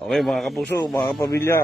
Okay mga kapuso, mga kapamilya,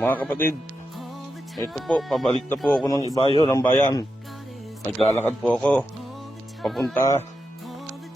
mga kapatid. Ito po, pabalik na po ako ng ibayo ng bayan. Naglalakad po ako papunta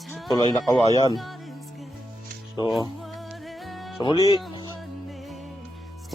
sa tulay na kawayan. So, sa muli,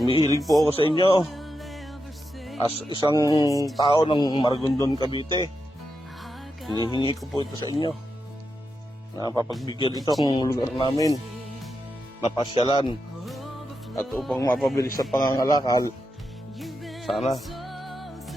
umiilig po ako sa inyo as isang tao ng Maragondon, Cavite. Hinihingi ko po ito sa inyo na papagbigyan itong lugar namin na pasyalan at upang mapabilis ang pangangalakal sana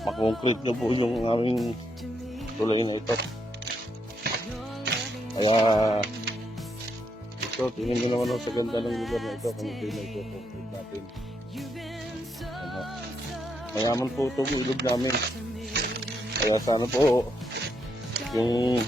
makonkrete na po yung aming tulay na ito. Kaya ito tingin nyo naman sa ganda ng lugar na ito kung ito na ito concrete natin. Ano, mayaman po itong ilog namin. Kaya sana po yung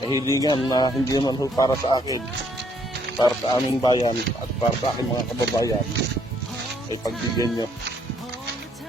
kahilingan na hindi ho para sa akin para sa aming bayan at para sa aking mga kababayan ay pagbigyan nyo.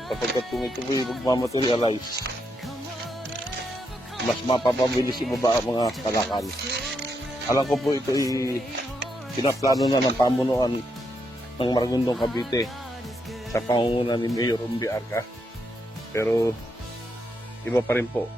Kapag kung ito po yung magmamaterialize mas mapapabilis ibaba ang mga kalakal alam ko po ito ay pinaplano na ng pamunuan ng Maragondong Cavite sa pangunguna ni Mayor Umbi Arca. Pero iba pa rin po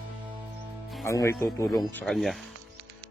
ang may tutulong sa kanya.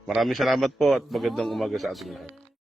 Maraming salamat po at magandang umaga sa ating lahat.